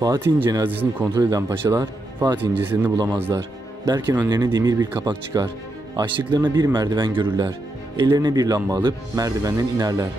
Fatih'in cenazesini kontrol eden paşalar Fatih'in cesedini bulamazlar. Derken önlerine demir bir kapak çıkar. Açtıklarına bir merdiven görürler. Ellerine bir lamba alıp merdivenden inerler.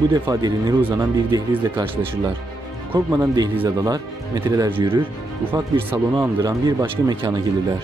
Bu defa derinlere uzanan bir dehlizle karşılaşırlar. Korkmadan dehlize dalar, metrelerce yürür, ufak bir salonu andıran bir başka mekana gelirler.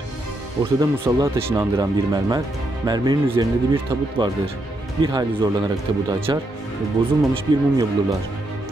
Ortada musalla taşını andıran bir mermer, mermerin üzerinde de bir tabut vardır. Bir hayli zorlanarak tabutu açar ve bozulmamış bir mumya bulurlar.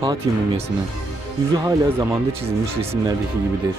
Fatih mumyasını. Yüzü hala zamanda çizilmiş resimlerdeki gibidir.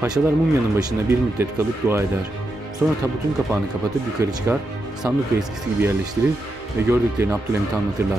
Paşalar mumyanın başında bir müddet kalıp dua eder. Sonra tabutun kapağını kapatıp yukarı çıkar, sandıkla eskisi gibi yerleştirir ve gördüklerini Abdülhamit'e anlatırlar.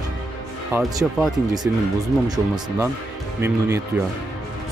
Padişah Fatih'in cesedinin bozulmamış olmasından memnuniyet duyar.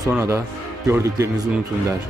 Sonra da gördüklerinizi unutun der.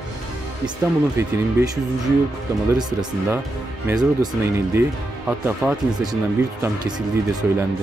İstanbul'un fethinin 500. yıl kutlamaları sırasında mezar odasına inildiği hatta Fatih'in saçından bir tutam kesildiği de söylendi.